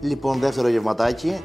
Λοιπόν, δεύτερο γευματάκι.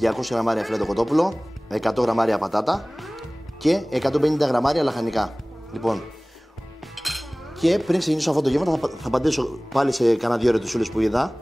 200 γραμμάρια φλέτο κοτόπουλο, 100 γραμμάρια πατάτα και 150 γραμμάρια λαχανικά. Λοιπόν, και πριν ξεκινήσω αυτό το γεύμα θα, θα απαντήσω πάλι σε κανένα δύο ερωτησούλες που είδα.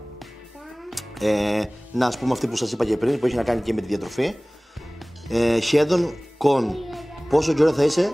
Ε, να ας πούμε αυτή που σας είπα και πριν που έχει να κάνει και με τη διατροφή. Ε, σχεδόν κον πόσο καιρό θα είσαι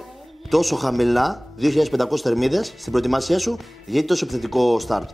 τόσο χαμηλά, 2500 θερμίδες στην προετοιμασία σου, γιατί τόσο επιθετικό start.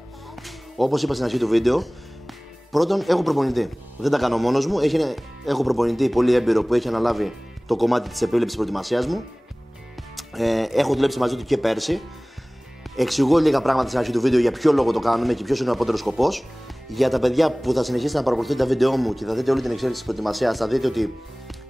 Όπως είπα στην αρχή του βίντεο, πρώτον έχω προπονητή. Δεν τα κάνω μόνος μου, έχει, έχω προπονητή πολύ έμπειρο που έχει αναλάβει το κομμάτι της επίβλεψης προετοιμασίας μου. Ε, έχω δουλέψει μαζί του και πέρσι. Εξηγώ λίγα πράγματα στην αρχή του βίντεο για ποιο λόγο το κάνουμε και ποιος είναι ο απότερος σκοπός. Για τα παιδιά που θα συνεχίσετε να παρακολουθείτε τα βίντεό μου και θα δείτε όλη την εξέλιξη της προετοιμασίας, θα δείτε ότι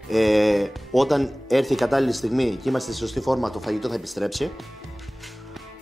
ε, όταν έρθει η κατάλληλη στιγμή και είμαστε στη σωστή φόρμα, το φαγητό θα επιστρέψει.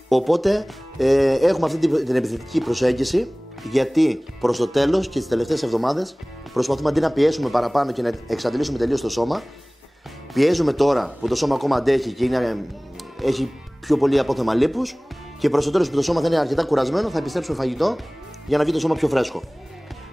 Οπότε ε, έχουμε αυτή την, την επιθετική προσέγγιση γιατί προς το τέλος και τις τελευταίες εβδομάδες προσπαθούμε αντί να πιέσουμε παραπάνω και να εξαντλήσουμε τελείως το σώμα, πιέζουμε τώρα που το σώμα ακόμα αντέχει και είναι, έχει πιο πολύ απόθεμα λίπους και προς το τέλος που το σώμα θα είναι αρκετά κουρασμένο, θα επιστρέψουμε φαγητό για να βγει το σώμα πιο φρέσκο.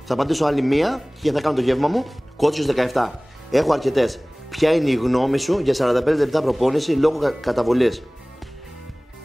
Θα απαντήσω άλλη μία και θα κάνω το γεύμα μου. Κότσιος 17. Έχω αρκετές. Ποια είναι η γνώμη σου για 45 λεπτά προπόνηση λόγω καταβολής;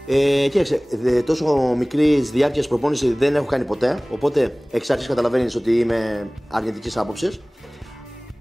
Ε, κοίταξε, τόσο μικρή διάρκειας προπόνηση δεν έχω κάνει ποτέ. Οπότε εξ αρχής καταλαβαίνεις ότι είμαι αρνητικής άποψης.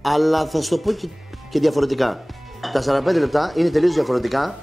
Αλλά θα σου το πω και, και διαφορετικά. Τα 45 λεπτά είναι τελείως διαφορετικά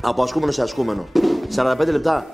από ασκούμενο σε ασκούμενο. 45 λεπτά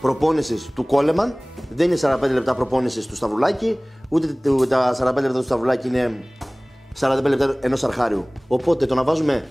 προπόνησης του Κόλεμαν δεν είναι 45 λεπτά προπόνησης του Σταυρουλάκη, ούτε τα 45 λεπτά του Σταυρουλάκη είναι 45 λεπτά ενός αρχάριου. Οπότε το να βάζουμε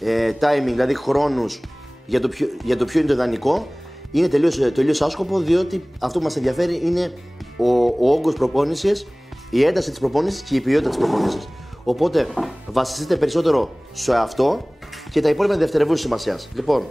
ε, timing, δηλαδή χρόνους για, το ποιο, για το ποιο είναι το ιδανικό, είναι τελείως άσκοπο διότι αυτό που μας ενδιαφέρει είναι ο, ο όγκος προπόνησης, η ένταση της προπόνησης και η ποιότητα της προπόνησης. Οπότε βασιστείτε περισσότερο σε αυτό και τα υπόλοιπα είναι δευτερευούς σημασίας. Λοιπόν,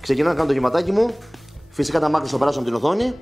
ξεκινάω να κάνω το γεματάκι μου. Φυσικά τα μάκρυ θα περάσω από την οθόνη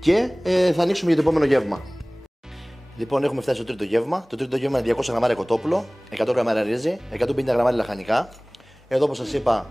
και ε, θα ανοίξουμε για το επόμενο γεύμα. Λοιπόν, έχουμε φτάσει στο τρίτο γεύμα. Το τρίτο γεύμα είναι 200 γραμμάρια κοτόπουλο, 100 γραμμάρια ρύζι, 150 γραμμάρια λαχανικά. Εδώ, όπως σας είπα,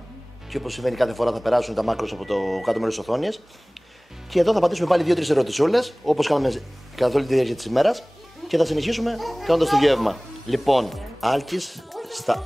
και όπως συμβαίνει κάθε φορά, θα περάσουν τα μάκρος από το κάτω μέρος της οθόνης. Και εδώ θα πατήσουμε πάλι 2-3 ερωτησούλες, όπως κάναμε καθ' όλη τη διάρκεια της ημέρας. Και θα συνεχίσουμε κάνοντας το γεύμα. Λοιπόν, άλκης στα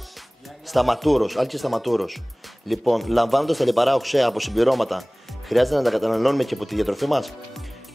Σταματούρος, άλκης σταματούρος. Λοιπόν, λαμβάνοντας τα λιπαρά οξέα από συμπληρώματα, χρειάζεται να τα καταναλώνουμε και από τη διατροφή μας;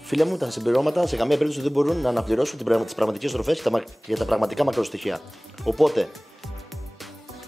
Φίλε μου, τα συμπληρώματα σε καμία περίπτωση δεν μπορούν να αναπληρώσουν τις πραγματικές τροφές και, και τα πραγματικά μακροστοιχεία. Οπότε,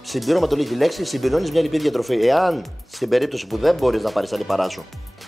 συμπλήρωμα το λίγη λέξη, συμπληρώνεις μια λιπή διατροφή. Εάν στην περίπτωση που δεν μπορείς να πάρεις τα λιπαρά σου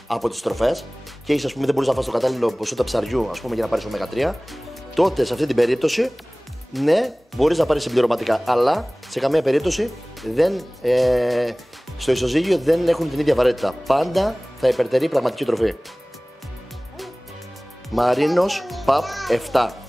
από τις τροφές και είσαι, ας πούμε, δεν μπορείς να φας το κατάλληλο ποσότητα ψαριού ας πούμε, για να πάρεις ω 3, τότε σε αυτή την περίπτωση ναι, μπορείς να πάρεις συμπληρωματικά, αλλά σε καμία περίπτωση δεν, ε, στο ισοζύγιο δεν έχουν την ίδια βαρύτητα. Πάντα θα υπερτερεί πραγματική τροφή. Μαρίνος Παπ 7.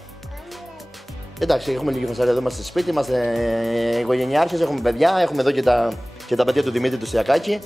Εντάξει, έχουμε λίγη φασαρία εδώ, είμαστε στο σπίτι, είμαστε οικογενειάρχες, έχουμε παιδιά, έχουμε εδώ και τα, και τα παιδιά του Δημήτρη του Στιακάκη.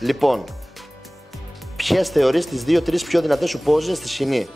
Λοιπόν, ποιες θεωρείς τις 2-3 πιο δυνατές σου πόζες στη σκηνή;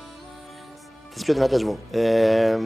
Τις πιο δυνατές μου. Ε, ε,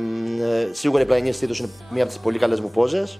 σίγουρα η πλανή στήθο είναι μία από τις πολύ καλές μου πόζες.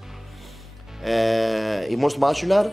Ε, η Most Muscular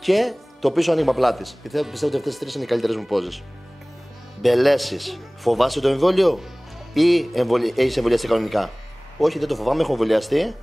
και το πίσω άνοιγμα πλάτης. Πιστεύω, πιστεύω ότι αυτές τι τρεις είναι οι καλύτερες μου πόζες. Μπελέσεις. Φοβάσαι το εμβόλιο; Ή έχεις εμβολιαστεί κανονικά; Όχι, δεν το φοβάμαι, έχω εμβολιαστεί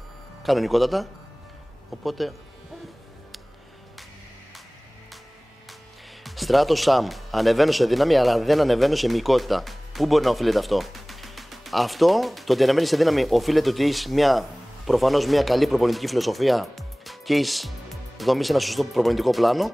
κανονικότατα. Οπότε. Στράτος Σαμ. Ανεβαίνω σε δύναμη, αλλά δεν ανεβαίνω σε μυκότητα. Πού μπορεί να οφείλεται αυτό; Αυτό, το ότι αναμένει σε δύναμη, οφείλεται ότι έχεις μια, προφανώς μια καλή προπονητική φιλοσοφία και έχεις δομήσει ένα σωστό προπονητικό πλάνο.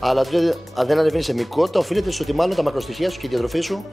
Αλλά το ότι δεν ανεβαίνεις σε μικρότητα, οφείλεται στο ότι μάλλον τα μακροστοιχεία σου και η διατροφή σου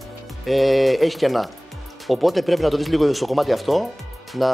ε, έχει κενά. Οπότε πρέπει να το δεις λίγο στο κομμάτι αυτό, να,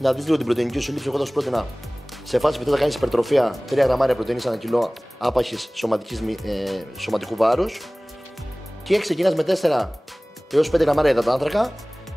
να δεις λίγο την πρωτεϊνική σου λήψη. Εγώ θα σου πρότεινα σε φάση που θε να κάνεις υπερτροφία 3 γραμμάρια πρωτενη ένα κιλό άπαχης ε, σωματικού βάρους και ξεκινάς με 4 έως 5 γραμμάρια υδατάνθρακα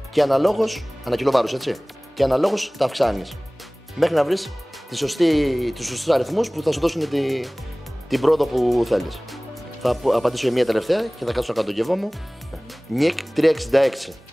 και αναλόγως, ανά κιλό βάρους, έτσι. Και αναλόγως τα αυξάνεις. Μέχρι να βρεις τους σωστούς αριθμούς που θα σου δώσουν τη, την πρόοδο που θέλεις. Θα απαντήσω για μία τελευταία και θα κάτσω να κάνω το γεύμα μου. Νικ 366.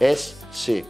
SC.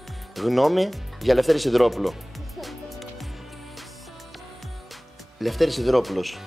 Γνώμη για Λευτέρη Σιδηρόπουλο. Λευτέρη Σιδηρόπουλος.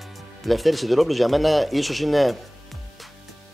Λευτέρη Σιδηρόπουλος για μένα ίσως είναι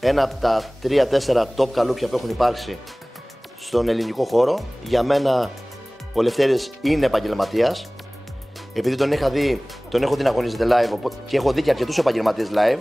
ένα από τα 3-4 top καλούπια που έχουν υπάρξει στον ελληνικό χώρο. Για μένα ο Λευτέρης είναι επαγγελματίας. Επειδή τον, είχα δει, τον έχω δει να αγωνίζεται live οπό- και έχω δει και αρκετούς επαγγελματίες live,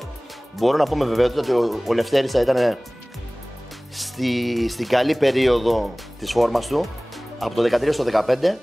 μπορώ να πω με βεβαιότητα ότι ο, ο Λευτέρης θα ήταν στη, στην καλή περίοδο της φόρμας του, από το 13 στο 15.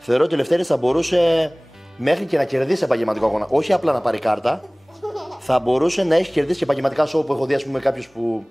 Θεωρώ ότι ο Λευτέρης θα μπορούσε μέχρι και να κερδίσει επαγγελματικό αγώνα. Όχι απλά να πάρει κάρτα, θα μπορούσε να έχει κερδίσει και επαγγελματικά σοου που έχω δει, ας πούμε, κάποιους που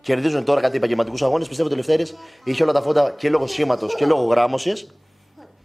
κερδίζουν τώρα κάτι επαγγελματικούς αγώνες. Πιστεύω ότι ο Λευτέρης είχε όλα τα φόντα και λόγω συμμετρίας και λόγω γράμμωσης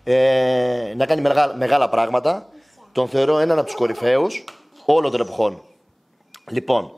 ε, να κάνει μεγάλα, μεγάλα πράγματα. Τον θεωρώ έναν από τους κορυφαίους όλων των εποχών. Λοιπόν,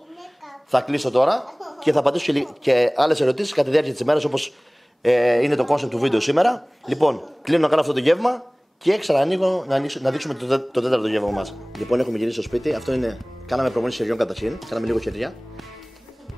θα κλείσω τώρα και θα απαντήσω και, λι- και άλλες ερωτήσεις κατά τη διάρκεια της ημέρας όπως ε, είναι το concept του βίντεο σήμερα. Λοιπόν, κλείνω να κάνω αυτό το γεύμα και ξανανοίγω να, ανοίξω- να δείξουμε το, τε- το τέταρτο γεύμα μας. Λοιπόν, έχουμε γυρίσει στο σπίτι. Αυτό είναι. Κάναμε προμονή χεριών καταρχήν. Κάναμε λίγο χεριά.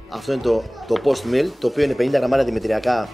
Αυτό είναι το, το post meal, το οποίο είναι 50 γραμμάρια δημητριακά.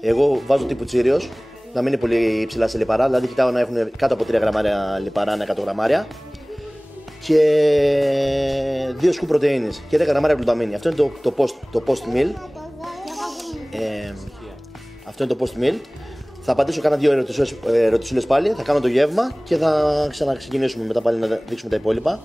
Εγώ βάζω τύπου τσίριος, να μην είναι πολύ υψηλά σε λιπαρά. Δηλαδή, κοιτάω να έχουν κάτω από 3 γραμμάρια λιπαρά, ένα 100 γραμμάρια. Και 2 σκουπ πρωτενη και 10 γραμμάρια γλουταμίνη. Αυτό είναι το, το, post, το post meal. Ε, αυτό είναι το post meal. Θα απαντήσω κάνα δύο ερωτησούλες, ε, ερωτησούλες πάλι, θα κάνω το γεύμα και θα ξαναξεκινήσουμε μετά πάλι να δείξουμε τα υπόλοιπα.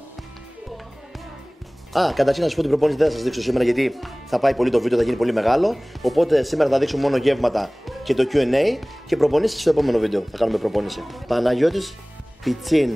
Α, καταρχήν να σας πω την προπόνηση δεν θα σας δείξω σήμερα γιατί θα πάει πολύ το βίντεο, θα γίνει πολύ μεγάλο. Οπότε σήμερα θα δείξω μόνο γεύματα και το QA και προπονήσεις στο επόμενο βίντεο. Θα κάνουμε προπόνηση. Παναγιώτης Πιτσίν.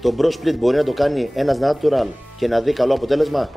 Το bro split μπορεί να το κάνει ένας natural και να δει καλό αποτέλεσμα;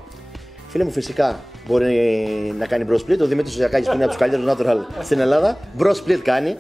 Φίλε μου, φυσικά μπορεί να κάνει bro split. Ο Δημήτρης Ζιακάκη που είναι από τους καλύτερους natural στην Ελλάδα. Bro split κάνει.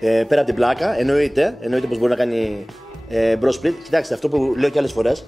Ε, πέρα από την πλάκα, εννοείται, εννοείται πως μπορεί να κάνει ε, bro split. Κοιτάξτε, αυτό που λέω και άλλες φορές,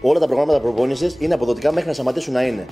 όλα τα προγράμματα προπόνησης είναι αποδοτικά μέχρι να σταματήσουν να είναι.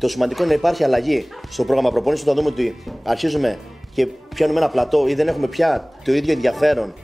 Το σημαντικό είναι να υπάρχει αλλαγή στο πρόγραμμα προπόνησης όταν δούμε ότι αρχίζουμε και πιάνουμε ένα πλατό ή δεν έχουμε πια το ίδιο ενδιαφέρον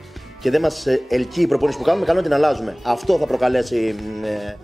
και δεν μας ελκύει η προπόνηση που κάνουμε, καλό είναι να την αλλάζουμε. Αυτό θα προκαλέσει, ε,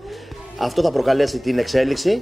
αυτό θα προκαλέσει την εξέλιξη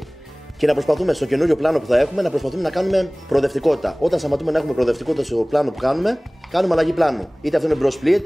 και να προσπαθούμε στο καινούριο πλάνο που θα έχουμε να προσπαθούμε να κάνουμε προοδευτικότητα. Όταν σταματούμε να έχουμε προοδευτικότητα στο πλάνο που κάνουμε, κάνουμε αλλαγή πλάνου. Είτε αυτό είναι bro split,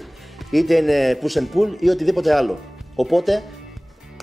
είτε είναι push and pull ή οτιδήποτε άλλο. Οπότε,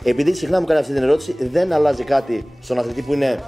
επειδή συχνά μου κάνει αυτή την ερώτηση, δεν αλλάζει κάτι στον αθλητή που είναι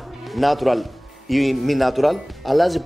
natural ή μη natural. Αλλάζει.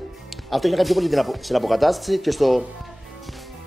Αυτό έχει να κάνει πιο πολύ την απο- στην αποκατάσταση και στο,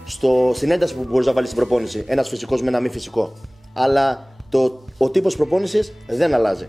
στο, στην ένταση που μπορείς να βάλεις στην προπόνηση. Ένας φυσικός με ένα μη φυσικό. Αλλά το, ο τύπος προπόνησης δεν αλλάζει.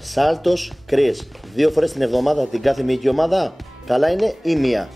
Σάλτος Κρι. Δύο φορές την εβδομάδα την κάθε μυϊκή ομάδα. Καλά είναι ή μία.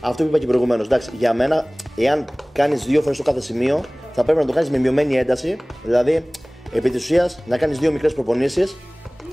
Αυτό που είπα και προηγουμένως. Εντάξει, για μένα, εάν κάνεις δύο φορές το κάθε σημείο, θα πρέπει να το κάνεις με μειωμένη ένταση. Δηλαδή, επί της ουσίας, να κάνεις δύο μικρές προπονήσεις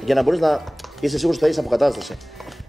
για να μπορείς να είσαι σίγουρος ότι θα είσαι αποκατάσταση.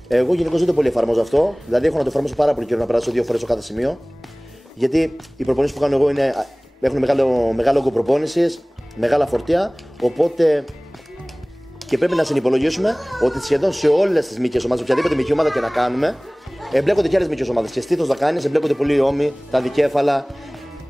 Εγώ γενικώς δεν το πολύ εφαρμόζω αυτό. Δηλαδή, έχω να το εφαρμόσω πάρα πολύ καιρό να περάσω δύο φορές το κάθε σημείο. Γιατί οι προπονήσεις που κάνω εγώ είναι, έχουν μεγάλο, μεγάλο όγκο προπόνησης, μεγάλα φορτία. Οπότε και πρέπει να συνυπολογίσουμε ότι σχεδόν σε όλες τις μικρέ ομάδες, οποιαδήποτε μικρή ομάδα και να κάνουμε, εμπλέκονται και άλλες μικρέ ομάδες. Και στήθος να κάνεις, εμπλέκονται πολύ οι ώμοι, τα δικέφαλα,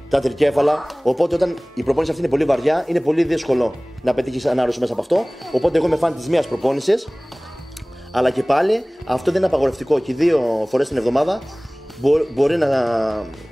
τα τρικέφαλα. Οπότε όταν η προπόνηση αυτή είναι πολύ βαριά, είναι πολύ δύσκολο να πετύχεις ανάρρωση μέσα από αυτό. Οπότε εγώ είμαι φαν της μίας προπόνησης. Αλλά και πάλι αυτό δεν είναι απαγορευτικό. Και δύο φορές την εβδομάδα μπο- μπορεί να,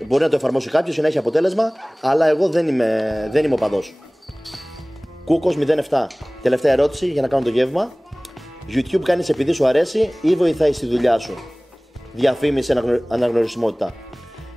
μπορεί να το εφαρμόσει κάποιος και να έχει αποτέλεσμα. Αλλά εγώ δεν είμαι, δεν είμαι οπαδό. Κούκος 07. Τελευταία ερώτηση για να κάνω το γεύμα. YouTube κάνεις επειδή σου αρέσει ή βοηθάει στη δουλειά σου; Διαφήμιση, αναγνω- αναγνωρισιμότητα.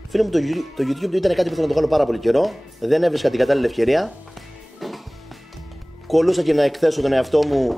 Φίλε μου, το, Γιου- το YouTube ήταν κάτι που ήθελα να το κάνω πάρα πολύ καιρό. Δεν έβρισκα την κατάλληλη ευκαιρία. Κολούσα και να εκθέσω τον εαυτό μου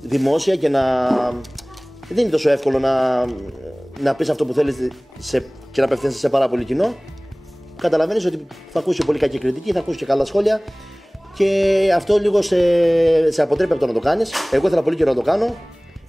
δημόσια και να. Δεν είναι τόσο εύκολο να, να πεις αυτό που θέλεις και να απευθύνεσαι σε πάρα πολύ κοινό. Καταλαβαίνεις ότι θα ακούσει πολύ κακή κριτική, θα ακούσει και καλά σχόλια και αυτό λίγο σε, σε αποτρέπει από το να το κάνεις. Εγώ ήθελα πολύ καιρό να το κάνω.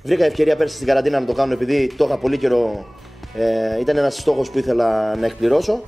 Βρήκα ευκαιρία πέρσι στην καραντίνα να το κάνω επειδή το είχα πολύ καιρό. Ε, ήταν ένας στόχος που ήθελα να εκπληρώσω.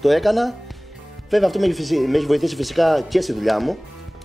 Το έκανα. Βέβαια αυτό με έχει, φυσι- με έχει βοηθήσει φυσικά και στη δουλειά μου.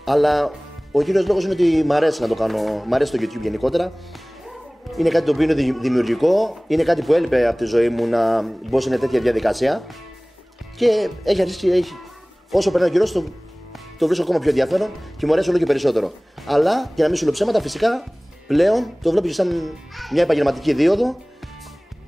Αλλά ο κύριος λόγος είναι ότι μ' αρέσει να το κάνω. Μ' αρέσει το YouTube γενικότερα. Είναι κάτι το οποίο είναι δη- δημιουργικό. Είναι κάτι που έλειπε από τη ζωή μου να μπω σε μια τέτοια διαδικασία. Και έχει αρχίσει, έχει, όσο περνάει ο καιρός, το, το βρίσκω ακόμα πιο ενδιαφέρον και μου αρέσει όλο και περισσότερο. Αλλά για να μην σου λέω ψέματα, φυσικά πλέον το βλέπω και σαν μια επαγγελματική δίωδο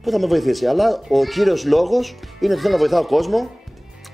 που θα με βοηθήσει. Αλλά ο κύριος λόγος είναι ότι θέλω να βοηθάω κόσμο.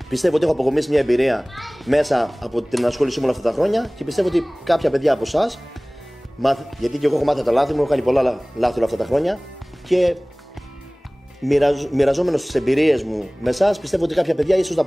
Πιστεύω ότι έχω αποκομίσει μια εμπειρία μέσα από την ασχόλησή μου όλα αυτά τα χρόνια και πιστεύω ότι κάποια παιδιά από εσάς, γιατί και εγώ έχω μάθει τα λάθη μου, έχω κάνει πολλά λά- λάθη όλα αυτά τα χρόνια, και μοιραζ, μοιραζόμενος τις εμπειρίες μου με εσάς, πιστεύω ότι κάποια παιδιά ίσως να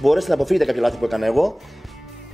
μπορέσετε να αποφύγετε κάποια λάθη που έκανα εγώ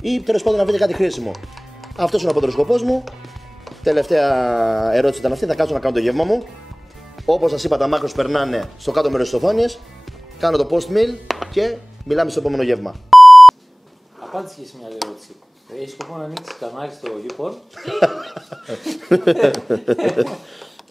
ή τέλος πάντων να βρείτε κάτι χρήσιμο. Αυτός είναι ο απότερος μου. Τελευταία ερώτηση ήταν αυτή. Θα κάτσω να κάνω το γεύμα μου. Όπως σας είπα, τα μάκρος περνάνε στο κάτω μέρος της οθόνης. Κάνω το post meal και μιλάμε στο επόμενο γεύμα. Απάντησες και σε μια άλλη ερώτηση. Έχεις σκοπό να ανοίξεις κανάλι στο YouPorn.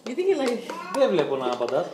Γιατί γελάει; Δεν βλέπω να απαντάς.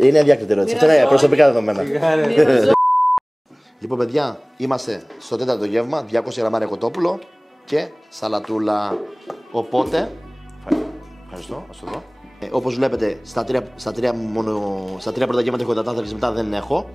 Ε, Είναι αδιάκριτη ερώτηση. Αυτά είναι προσωπικά δεδομένα. μοιραζό- Λοιπόν, παιδιά, είμαστε στο τέταρτο γεύμα, 200 γραμμάρια κοτόπουλο και σαλατούλα. Οπότε. Ευχαριστώ, ας το δω. Ε, Όπως βλέπετε, στα τρία, στα, τρία μόνο, στα τρία πρώτα γεύματα έχω υδατάνθρακες, μετά δεν έχω.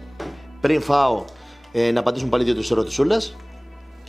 Πριν φάω, ε, να απαντήσουμε πάλι δύο-τρεις ερωτησούλες.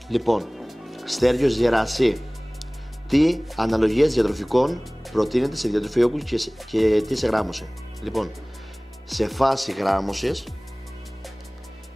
Λοιπόν, Στέργιος Γερασί. Τι αναλογίες διατροφικών προτείνεται σε διατροφή όγκου και, σε- και τι σε γράμμωση. Λοιπόν, σε φάση γράμμωσης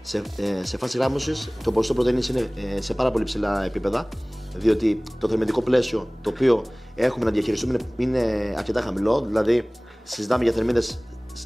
σε, ε, σε φάση γράμμωσης το ποσοστό πρωτενη είναι ε, σε πάρα πολύ ψηλά επίπεδα. Διότι το θερμιδικό πλαίσιο το οποίο έχουμε να διαχειριστούμε είναι, είναι αρκετά χαμηλό. Δηλαδή, συζητάμε για θερμίδες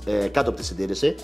ε, κάτω από τη συντήρηση.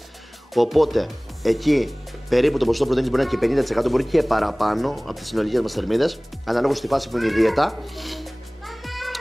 Οπότε, εκεί περίπου το ποσοστό πρωτενη μπορεί να είναι και 50% μπορεί και παραπάνω από τις συνολικές μας θερμίδες, αναλόγω στη φάση που είναι η δίαιτα.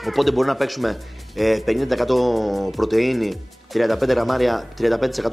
Οπότε μπορούμε να παίξουμε ε, 50% πρωτεΐνη, 35 γραμμάρια, 35%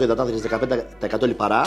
υδατάνθρακες, 15% λιπαρά.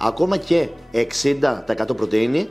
Ακόμα και 60% πρωτεΐνη,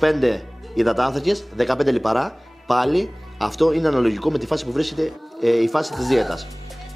25 υδατάνθρακες, 15 λιπαρά. Πάλι αυτό είναι αναλογικό με τη φάση που βρίσκεται ε, η φάση της δίαιτας.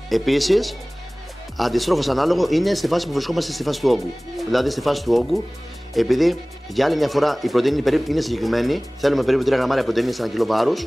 Επίσης, Αντιστρόφως ανάλογο είναι στη φάση που βρισκόμαστε στη φάση του όγκου. Δηλαδή στη φάση του όγκου, επειδή για άλλη μια φορά η πρωτενη περίπου είναι συγκεκριμένη, θέλουμε περίπου 3 γραμμάρια πρωτενης σε ένα κιλό βάρους,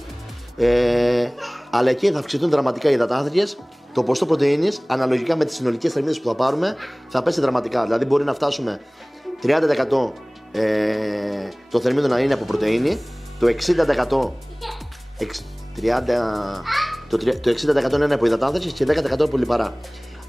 ε, αλλά εκεί θα αυξηθούν δραματικά οι υδατάνθρακες. Το ποσοστό πρωτενης, αναλογικά με τις συνολικές θερμίδες που θα πάρουμε, θα πέσει δραματικά. Δηλαδή μπορεί να φτάσουμε 30% ε, το θερμίδο να είναι από πρωτενη, το 60% εξ- 30, το, τρι- το 60% είναι από υδατάνθρακες και 10% από λιπαρά.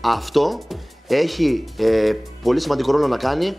Αυτό έχει ε, πολύ σημαντικό ρόλο να κάνει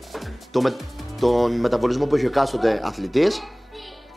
το με, τον μεταβολισμό που έχει ο εκάστοτε αθλητής,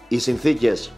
οι συνθήκες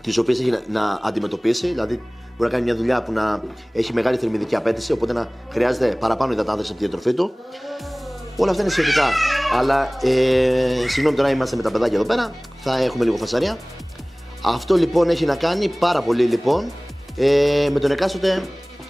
τις οποίες έχει να, να αντιμετωπίσει, δηλαδή μπορεί να κάνει μια δουλειά που να έχει μεγάλη θερμιδική απέτηση, οπότε να χρειάζεται παραπάνω υδατάνθρακες από τη διατροφή του. Όλα αυτά είναι σχετικά. Αλλά ε, συγγνώμη τώρα είμαστε με τα παιδάκια εδώ πέρα, θα έχουμε λίγο φασαρία. Αυτό λοιπόν έχει να κάνει πάρα πολύ λοιπόν ε, με τον εκάστοτε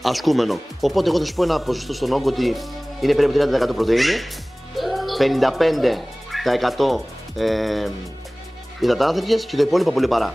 ασκούμενο. Οπότε εγώ θα σου πω ένα ποσοστό στον όγκο ότι είναι περίπου 30% πρωτεΐνη, 55% ε, υδατάνθρακες και το υπόλοιπο πολύ παρά.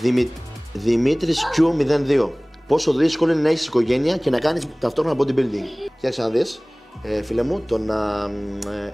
Δημη... Δημήτρης Q02. Πόσο δύσκολο είναι να έχεις οικογένεια και να κάνεις ταυτόχρονα bodybuilding. Κοίταξε να δεις, ε, φίλε μου, το να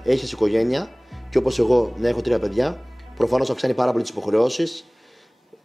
ε, έχεις οικογένεια και όπως εγώ να έχω τρία παιδιά, προφανώς αυξάνει πάρα πολύ τις υποχρεώσεις,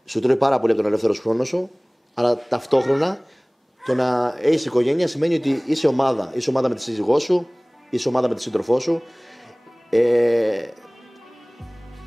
σου τρώει πάρα πολύ από τον ελεύθερο χρόνο σου, αλλά ταυτόχρονα το να έχεις οικογένεια σημαίνει ότι είσαι ομάδα. Είσαι ομάδα με τη σύζυγό σου, είσαι ομάδα με τη σύντροφό σου. Ε,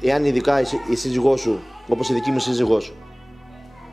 εάν ειδικά η, σύ- η σύζυγό σου, όπως η δική μου σύζυγό,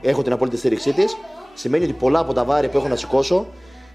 έχω την απόλυτη στήριξή της, σημαίνει ότι πολλά από τα βάρη που έχω να σηκώσω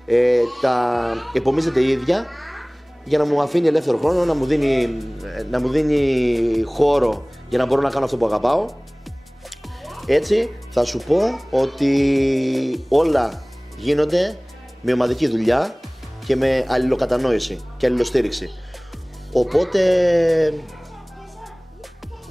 ε, τα επομίζεται η ίδια για να μου αφήνει ελεύθερο χρόνο, να μου, δίνει, ε, να μου δίνει χώρο για να μπορώ να κάνω αυτό που αγαπάω. Έτσι θα σου πω ότι όλα γίνονται με ομαδική δουλειά και με αλληλοκατανόηση και αλληλοστήριξη. Οπότε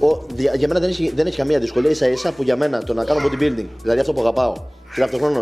ο, δια- για μένα δεν έχει, δεν έχει καμία δυσκολία ίσα ίσα που για μένα το να κάνω bodybuilding, δηλαδή αυτό που αγαπάω, και ταυτοχρόνω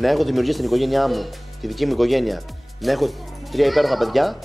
να έχω δημιουργήσει την οικογένειά μου, τη δική μου οικογένεια, να έχω τρία υπέροχα παιδιά,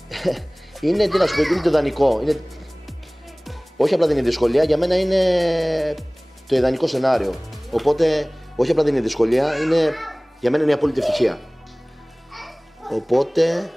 είναι, τι να σου πω, είναι το ιδανικό. Είναι, όχι απλά δεν είναι δυσκολία, για μένα είναι το ιδανικό σενάριο. Οπότε, όχι απλά δεν είναι δυσκολία, είναι, για μένα είναι η απόλυτη ευτυχία. Οπότε,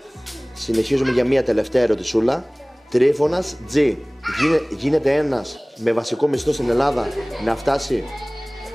συνεχίζουμε για μία τελευταία ερωτησούλα. Τρίφωνας G. Γίνε- γίνεται ένας με βασικό μισθό στην Ελλάδα να φτάσει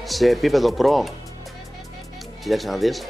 σε επίπεδο προ; Κοίταξε να δεις.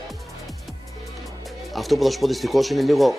Αυτό που θα σου πω δυστυχώς είναι λίγο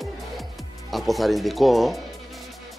αποθαρρυντικό,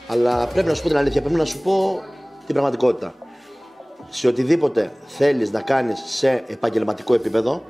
αλλά πρέπει να σου πω την αλήθεια, πρέπει να σου πω την πραγματικότητα. Σε οτιδήποτε θέλεις να κάνεις σε επαγγελματικό επίπεδο,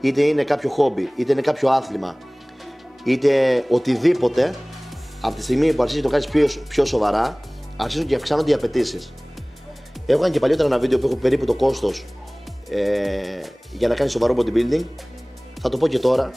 είτε είναι κάποιο χόμπι, είτε είναι κάποιο άθλημα, είτε οτιδήποτε, από τη στιγμή που αρχίζει να το κάνεις πιο, πιο σοβαρά, αρχίζουν και αυξάνονται οι απαιτήσεις. Έχω κάνει και παλιότερα ένα βίντεο που έχω περίπου το κόστος ε, για να κάνεις σοβαρό bodybuilding, θα το πω και τώρα.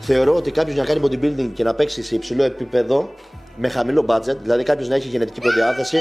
Θεωρώ ότι κάποιος να κάνει bodybuilding και να παίξει σε υψηλό επίπεδο με χαμηλό budget, δηλαδή κάποιος να έχει γενετική προδιάθεση,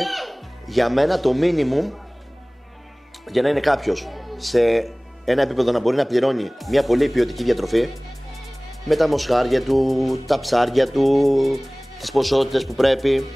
για μένα το minimum για να είναι κάποιος σε ένα επίπεδο να μπορεί να πληρώνει μια πολύ ποιοτική διατροφή με τα μοσχάρια του, τα ψάρια του, τις ποσότητες που πρέπει,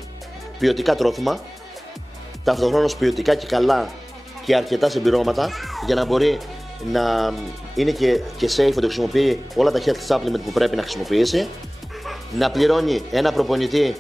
ποιοτικά τρόφιμα, ταυτοχρόνως ποιοτικά και καλά και αρκετά συμπληρώματα για να μπορεί να είναι και, και safe ότι χρησιμοποιεί όλα τα health supplement που πρέπει να χρησιμοποιήσει, να πληρώνει ένα προπονητή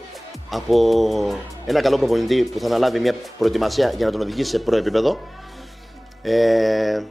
από ένα καλό προπονητή που θα αναλάβει μια προετοιμασία για να τον οδηγήσει σε προεπίπεδο ε,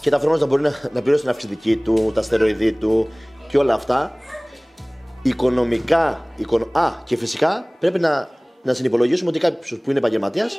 και ταυτόχρονα να μπορεί να, να πληρώσει την αυξητική του, τα στεροειδή του και όλα αυτά. Οικονομικά, οικονο... α, και φυσικά πρέπει να, να συνυπολογίσουμε ότι κάποιος που είναι επαγγελματίας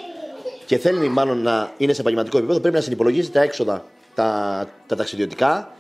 και θέλει μάλλον να είναι σε επαγγελματικό επίπεδο πρέπει να συνυπολογίσει τα έξοδα, τα, τα ταξιδιωτικά,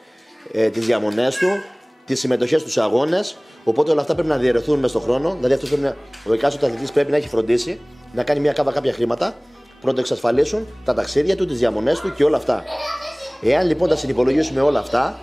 ε, τις διαμονές του, τις συμμετοχές στους αγώνες. Οπότε όλα αυτά πρέπει να διαιρεθούν μέσα στον χρόνο. Δηλαδή, αυτός πρέπει να, ο εκάστοτε αθλητής πρέπει να έχει φροντίσει να κάνει μια κάβα κάποια χρήματα που να το εξασφαλίσουν τα ταξίδια του, τις διαμονές του και όλα αυτά. Εάν λοιπόν τα συνυπολογίσουμε όλα αυτά,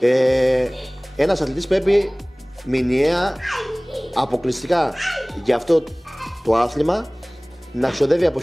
ε, ένας αθλητής πρέπει μηνιαία αποκλειστικά για αυτό το άθλημα να ξοδεύει από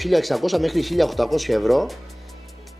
1600 μέχρι 1800 ευρώ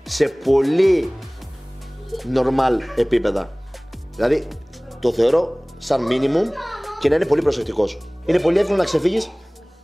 σε πολύ normal επίπεδα. Δηλαδή το θεωρώ σαν minimum και να είναι πολύ προσεκτικός. Είναι πολύ εύκολο να ξεφύγεις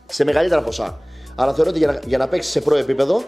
σε μεγαλύτερα ποσά. Αλλά θεωρώ ότι για να, για να παίξεις σε προ επίπεδο,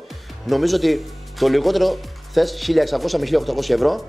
νομίζω ότι το λιγότερο θες 1600 με 1800 ευρώ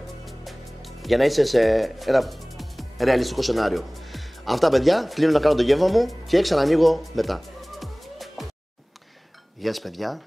για να είσαι σε ένα ρεαλιστικό σενάριο. Αυτά παιδιά, κλείνω να κάνω το γεύμα μου και ξανανοίγω μετά. Γεια σας παιδιά,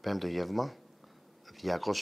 πέμπτο γεύμα,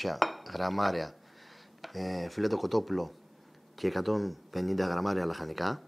200 γραμμάρια ε, φιλέτο κοτόπουλο και 150 γραμμάρια λαχανικά.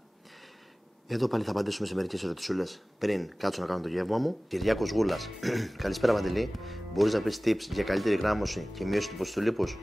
Εδώ πάλι θα απαντήσουμε σε μερικές ερωτησούλες πριν κάτσω να κάνω το γεύμα μου. Κυριάκος Γούλας. Καλησπέρα, Παντελή. Μπορείς να πεις tips για καλύτερη γράμμωση και μείωση του ποσοστού λίπους;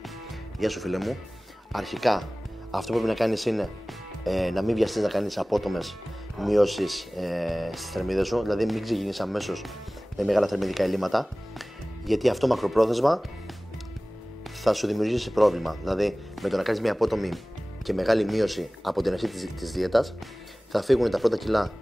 Γεια σου, φίλε μου. Αρχικά, αυτό που πρέπει να κάνεις είναι ε, να μην βιαστείς να κάνεις απότομες μειώσεις ε, στις θερμίδες σου. Δηλαδή, μην ξεκινήσεις αμέσως με μεγάλα θερμιδικά ελλείμματα. Γιατί αυτό μακροπρόθεσμα θα σου δημιουργήσει πρόβλημα. Δηλαδή, με το να κάνεις μια απότομη και μεγάλη μείωση από την αρχή της δίαιτας, θα φύγουν τα πρώτα κιλά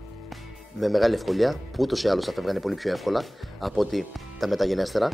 με μεγάλη ευκολία, που ούτως ή άλλως θα φεύγανε πολύ πιο εύκολα από ότι τα μεταγενέστερα.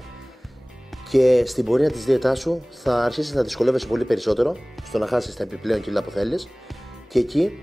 Και στην πορεία της δίαιτά σου θα αρχίσεις να δυσκολεύεσαι πολύ περισσότερο στο να χάσεις τα επιπλέον κιλά που θέλεις και εκεί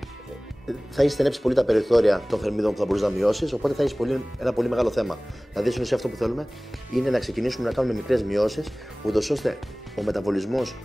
ε, θα έχει στενέψει πολύ τα περιθώρια των θερμίδων που θα μπορείς να μειώσεις, οπότε θα έχεις πολύ, ένα πολύ μεγάλο θέμα. Δηλαδή, στην ουσία αυτό που θέλουμε είναι να ξεκινήσουμε να κάνουμε μικρές μειώσεις, ούτως ώστε ο μεταβολισμός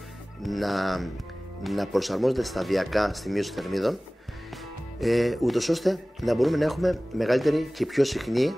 να, να προσαρμόζεται σταδιακά στη μείωση θερμίδων ε, ούτως ώστε να μπορούμε να έχουμε μεγαλύτερη και πιο συχνή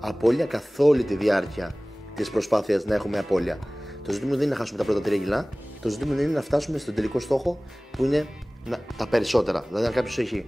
απώλεια καθ' όλη τη διάρκεια της προσπάθειας να έχουμε απώλεια. Το ζήτημα δεν είναι να χάσουμε τα πρώτα τρία κιλά, το ζήτημα είναι να φτάσουμε στον τελικό στόχο που είναι να, τα περισσότερα. Δηλαδή, αν κάποιος έχει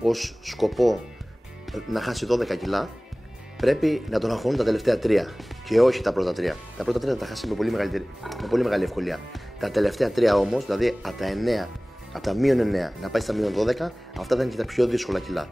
ως σκοπό να χάσει 12 κιλά, πρέπει να τον αγχώνουν τα τελευταία τρία και όχι τα πρώτα τρία. Τα πρώτα τρία θα τα χάσει με πολύ, με πολύ μεγάλη ευκολία. Τα τελευταία τρία όμως, δηλαδή από τα 9 από τα μείον 9 να πάει στα μείον 12, αυτά θα είναι και τα πιο δύσκολα κιλά.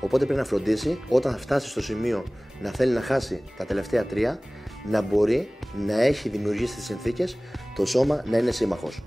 Οπότε πρέπει να φροντίσει όταν φτάσει στο σημείο να θέλει να χάσει τα τελευταία τρία, να μπορεί να έχει δημιουργήσει τις συνθήκες το σώμα να είναι σύμμαχος.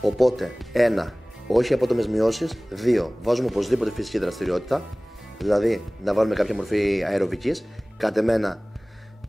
Οπότε, ένα, όχι απότομες μειώσεις. Δύο, βάζουμε οπωσδήποτε φυσική δραστηριότητα. Δηλαδή, να βάλουμε κάποια μορφή αεροβικής. Κατ' εμένα,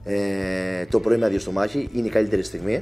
ε, το πρωί με άδειο στομάχι είναι η καλύτερη στιγμή.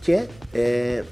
Και ε,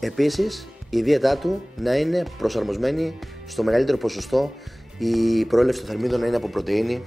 επίσης η δίαιτά του να είναι προσαρμοσμένη στο μεγαλύτερο ποσοστό η προέλευση των θερμίδων να είναι από πρωτενη.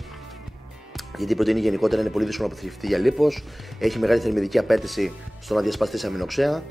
Γιατί η πρωτενη γενικότερα είναι πολύ δύσκολο να αποθηκευτεί για λίπος, έχει μεγάλη θερμιδική απέτηση στο να διασπαστεί σε αμινοξέα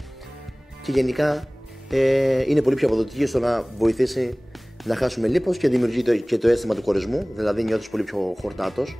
και γενικά ε, είναι πολύ πιο αποδοτική στο να βοηθήσει να χάσουμε λίπος και δημιουργεί το, και το αίσθημα του κορεσμού, δηλαδή νιώθεις πολύ πιο χορτάτος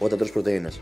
όταν τρως πρωτεΐνες.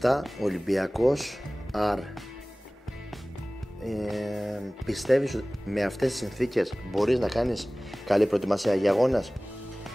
7. Ολυμπιακός R ε, πιστεύεις ότι με αυτές τις συνθήκες μπορείς να κάνεις καλή προετοιμασία για αγώνας;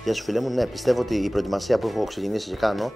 Γεια σου φίλε μου, ναι, πιστεύω ότι η προετοιμασία που έχω ξεκινήσει και κάνω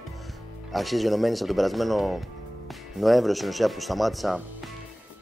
αρχίζει γενομένης από τον περασμένο Νοέμβριο στην ουσία που σταμάτησα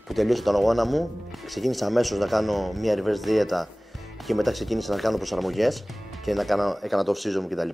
που τελείωσε τον αγώνα μου. Ξεκίνησα αμέσως να κάνω μια reverse δίαιτα και μετά ξεκίνησα να κάνω προσαρμογές και να κάνω, έκανα το off-season μου κτλ.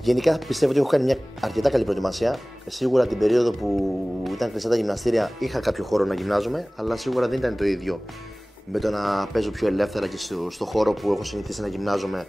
Γενικά πιστεύω ότι έχω κάνει μια αρκετά καλή προετοιμασία. Σίγουρα την περίοδο που ήταν κλειστά τα γυμναστήρια είχα κάποιο χώρο να γυμνάζομαι, αλλά σίγουρα δεν ήταν το ίδιο με το να παίζω πιο ελεύθερα και στο, στο χώρο που έχω συνηθίσει να γυμνάζομαι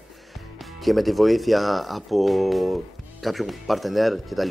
και με τη βοήθεια από κάποιο παρτενέρ κτλ.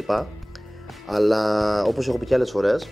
Αλλά όπως έχω πει και άλλες φορές,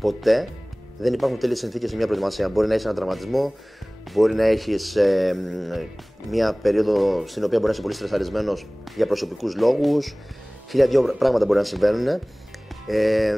ποτέ δεν υπάρχουν τέλειες συνθήκες σε μια προετοιμασία. Μπορεί να έχει ένα τραυματισμό, μπορεί να έχεις ε, μια περίοδο στην οποία μπορείς να είσαι πολύ στρεσαρισμένος για προσωπικούς λόγους. Χίλια δύο πράγματα μπορεί να συμβαίνουν. Ε,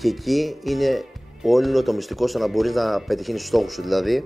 και εκεί είναι όλο το μυστικό στο να μπορείς να πετυχαίνεις τους στόχους σου. Δηλαδή,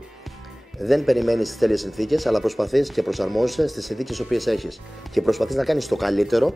δεν περιμένεις τις τέλειες συνθήκες, αλλά προσπαθείς και προσαρμόζεσαι στις συνθήκες που έχεις. Και προσπαθείς να κάνεις το καλύτερο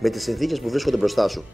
με τις συνθήκες που βρίσκονται μπροστά σου.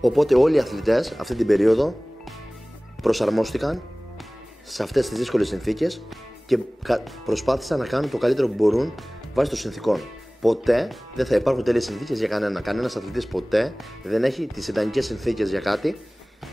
Οπότε όλοι οι αθλητές αυτή την περίοδο προσαρμόστηκαν σε αυτές τις δύσκολες συνθήκες και προσπάθησαν να κάνουν το καλύτερο που μπορούν βάσει των συνθήκων. Ποτέ δεν θα υπάρχουν τέλειες συνθήκες για κανένα. Κανένας αθλητής ποτέ δεν έχει τις ιδανικές συνθήκες για κάτι.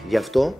Γι' αυτό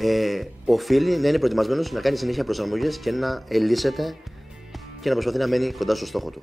ε, οφείλει να είναι προετοιμασμένος να κάνει συνέχεια προσαρμογές και να ελίσσεται και να προσπαθεί να μένει κοντά στο στόχο του.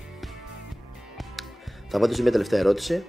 Θα απαντήσω μια τελευταία ερώτηση.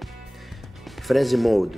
Frenzy mode.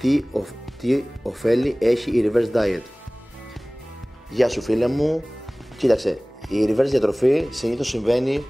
Τι, ο, τι ωφέλη έχει η reverse diet; Γεια σου φίλε μου. Κοίταξε, η reverse διατροφή συνήθως συμβαίνει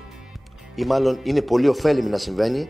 ή μάλλον είναι πολύ ωφέλιμη να συμβαίνει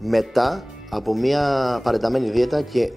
μετά από μια παρενταμένη δίαιτα και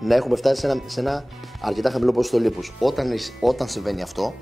να έχουμε φτάσει σε ένα, σε ένα αρκετά χαμηλό ποσοστό λίπους. Όταν, όταν συμβαίνει αυτό,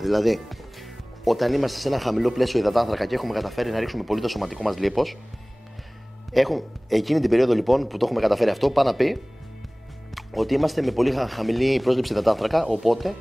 δηλαδή όταν είμαστε σε ένα χαμηλό πλαίσιο υδατάνθρακα και έχουμε καταφέρει να ρίξουμε πολύ το σωματικό μας λίπος, εκείνη την περίοδο λοιπόν που το έχουμε καταφέρει αυτό, πάει να πει ότι είμαστε με πολύ χαμηλή πρόσληψη υδατάνθρακα. Οπότε,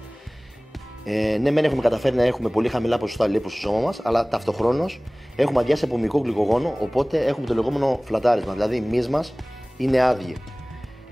ε, ναι, μεν έχουμε καταφέρει να έχουμε πολύ χαμηλά ποσοστά λίπους στο σώμα μας, αλλά ταυτοχρόνως έχουμε αδειάσει από μικρό γλυκογόνο, οπότε έχουμε το λεγόμενο φλατάρισμα. Δηλαδή, οι μυς μας είναι άδειοι.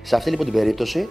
Σε αυτή λοιπόν την περίπτωση,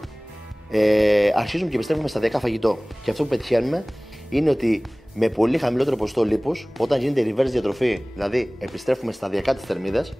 ε, αρχίζουμε και επιστρέφουμε σταδιακά φαγητό. Και αυτό που πετυχαίνουμε είναι ότι με πολύ χαμηλότερο ποσοστό λίπους, όταν γίνεται η reverse διατροφή, δηλαδή επιστρέφουμε σταδιακά τις θερμίδες,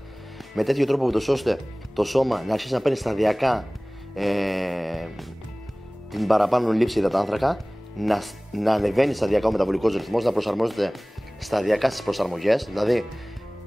με τέτοιο τρόπο που το ώστε το σώμα να αρχίσει να παίρνει σταδιακά ε, την παραπάνω λήψη υδατάνθρακα, να, να ανεβαίνει σταδιακά ο μεταβολικός ρυθμός, να προσαρμόζεται σταδιακά στις προσαρμογές. Δηλαδή,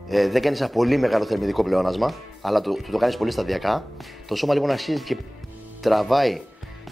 ε, δεν κάνεις ένα πολύ μεγάλο θερμιδικό πλεόνασμα, αλλά το, το, το κάνεις πολύ σταδιακά. Το σώμα λοιπόν αρχίζει και τραβάει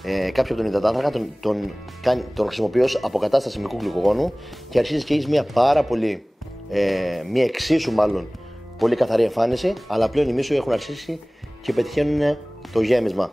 ε, κάποιο από τον υδατάνθρακα, τον, τον, τον, τον χρησιμοποιεί ως αποκατάσταση μικρού γλυκογόνου και αρχίζεις και έχεις μια πάρα πολύ, ε, μια εξίσου μάλλον πολύ καθαρή εμφάνιση, αλλά πλέον οι μίσου έχουν αρχίσει και πετυχαίνουν το γέμισμα.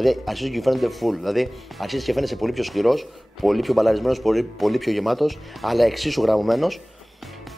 Δηλαδή αρχίζεις και φαίνονται full. Δηλαδή αρχίζεις και φαίνεσαι πολύ πιο σκληρός, πολύ πιο μπαλαρισμένος, πολύ, πολύ πιο γεμάτος, αλλά εξίσου γραμμένο.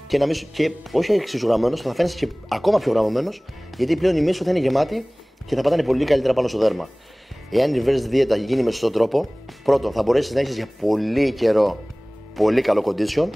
Και, να μην, και όχι εξίσου γραμμένο, θα φαίνεσαι και ακόμα πιο γραμμένο, γιατί πλέον η μίσου θα είναι γεμάτη και θα πατάνε πολύ καλύτερα πάνω στο δέρμα. Εάν η reverse δίαιτα γίνει με σωστό τρόπο, πρώτον θα μπορέσεις να έχεις για πολύ καιρό πολύ καλό condition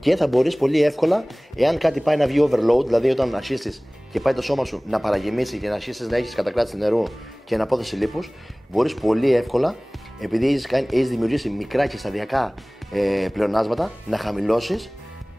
και θα μπορείς πολύ εύκολα, εάν κάτι πάει να βγει overload, δηλαδή όταν αρχίσει και πάει το σώμα σου να παραγεμίσει και να αρχίσεις να έχεις κατακράτηση νερού και να απόδοση λίπου, μπορείς πολύ εύκολα, επειδή έχεις δημιουργήσει μικρά και σταδιακά ε, πλεονάσματα, να χαμηλώσεις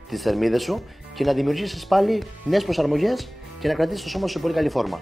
τις θερμίδες σου και να δημιουργήσεις πάλι νέες προσαρμογές και να κρατήσεις το σώμα σου σε πολύ καλή φόρμα.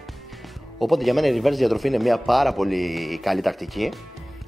Οπότε για μένα η reverse διατροφή είναι μια πάρα πολύ καλή τακτική.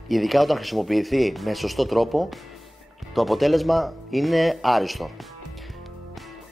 Ειδικά όταν χρησιμοποιηθεί με σωστό τρόπο, το αποτέλεσμα είναι άριστο.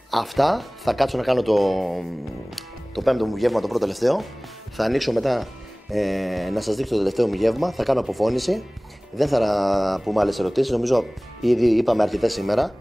Αυτά θα κάτσω να κάνω το, το πέμπτο μου γεύμα, το πρώτο τελευταίο. Θα ανοίξω μετά ε, να σας δείξω το τελευταίο μου γεύμα. Θα κάνω αποφώνηση. Δεν θα πούμε άλλες ερωτήσεις. Νομίζω ήδη είπαμε αρκετές σήμερα.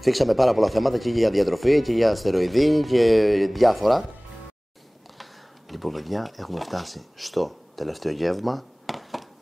Θίξαμε πάρα πολλά θέματα και για διατροφή και για στεροειδή και διάφορα. Λοιπόν, παιδιά, έχουμε φτάσει στο τελευταίο γεύμα.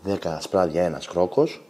10 σπράδια, ένας κρόκος.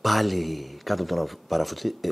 Πάλι κάτω από τον παραφουτη... ε,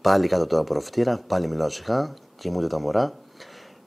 πάλι κάτω από τον πάλι μιλάω σιγά, κοιμούνται τα μωρά.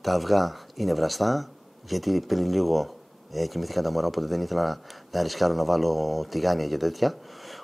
Τα αυγά είναι βραστά, γιατί πριν λίγο ε, κοιμήθηκαν τα μωρά, οπότε δεν ήθελα να, να ρισκάρω να βάλω τηγάνια και τέτοια.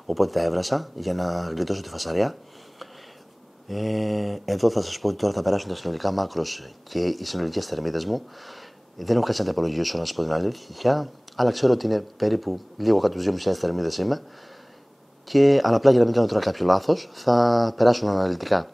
Οπότε τα έβρασα για να γλιτώσω τη φασαρία. Ε, εδώ θα σας πω ότι τώρα θα περάσουν τα συνολικά μάκρος και οι συνολικές θερμίδες μου. Δεν έχω κάτσει να τα υπολογίσω, να σας πω την αλήθεια, αλλά ξέρω ότι είναι περίπου λίγο κάτω από τις 2.500 θερμίδες είμαι. Και, αλλά απλά για να μην κάνω τώρα κάποιο λάθος, θα περάσω αναλυτικά.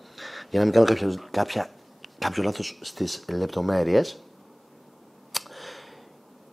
Για να μην κάνω κάποιο, κάποια, κάποιο λάθος στις λεπτομέρειες.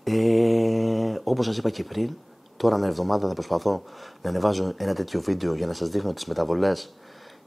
Ε, Όπως σας είπα και πριν, τώρα με εβδομάδα θα προσπαθώ να ανεβάζω ένα τέτοιο βίντεο για να σας δείχνω τις μεταβολές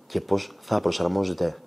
και πώς θα προσαρμόζεται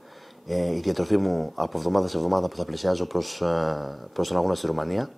ε, η διατροφή μου από εβδομάδα σε εβδομάδα που θα πλησιάζω προς, ε, προς τον αγώνα στη Ρουμανία.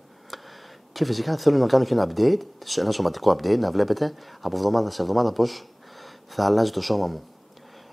Και φυσικά θέλω να κάνω και ένα update, ένα σωματικό update, να βλέπετε από εβδομάδα σε εβδομάδα πώς θα αλλάζει το σώμα μου.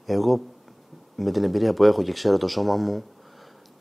Εγώ με την εμπειρία που έχω και ξέρω το σώμα μου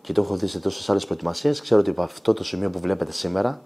και το έχω δει σε τόσες άλλες προετοιμασίες, ξέρω ότι από αυτό το σημείο που βλέπετε σήμερα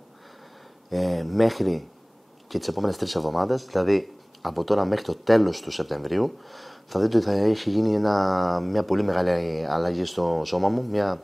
ε, μέχρι και τις επόμενες τρεις εβδομάδες, δηλαδή από τώρα μέχρι το τέλος του Σεπτεμβρίου, θα δείτε ότι θα έχει γίνει ένα, μια πολύ μεγάλη αλλαγή στο σώμα μου, μια,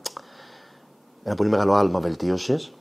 ένα πολύ μεγάλο άλμα βελτίωσης.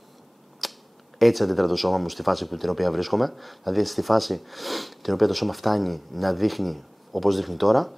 Έτσι αντιδρά το σώμα μου στη φάση που, την οποία βρίσκομαι. Δηλαδή στη φάση την οποία το σώμα φτάνει να δείχνει όπως δείχνει τώρα.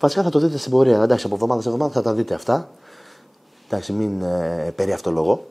Βασικά θα το δείτε στην πορεία. Εντάξει, από εβδομάδα σε εβδομάδα θα τα δείτε αυτά. Εντάξει, μην ε, περί λόγο.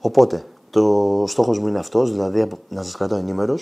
Οπότε, το στόχος μου είναι αυτός, δηλαδή να σας κρατώ ενήμερου,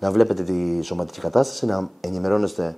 να βλέπετε τη σωματική κατάσταση, να ενημερώνεστε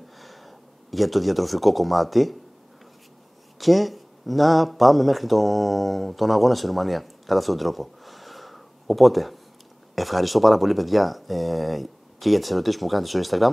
για το διατροφικό κομμάτι και να πάμε μέχρι τον, τον αγώνα στη Ρουμανία κατά αυτόν τον τρόπο. Οπότε, ευχαριστώ πάρα πολύ παιδιά ε, και για τις ερωτήσεις που μου κάνετε στο Instagram.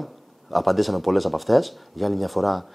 Απαντήσαμε πολλές από αυτές. Για άλλη μια φορά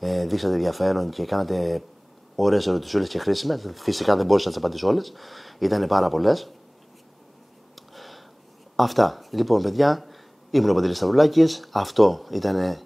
ε, δείξατε ενδιαφέρον και κάνατε ωραίες ερωτησούλες και χρήσιμες. Φυσικά δεν μπορούσα να τις απαντήσω όλες. Ήταν πάρα πολλές. Αυτά. Λοιπόν, παιδιά, ήμουν ο Παντελής Σταυρουλάκης. Αυτό ήταν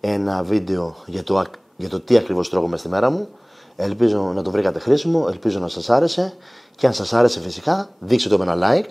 ένα βίντεο για το, για το τι ακριβώς τρώγουμε στη μέρα μου. Ελπίζω να το βρήκατε χρήσιμο, ελπίζω να σας άρεσε και αν σας άρεσε φυσικά δείξτε το με ένα like,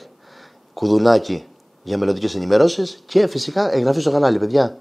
κουδουνάκι για μελλοντικές ενημερώσεις και φυσικά εγγραφή στο κανάλι παιδιά.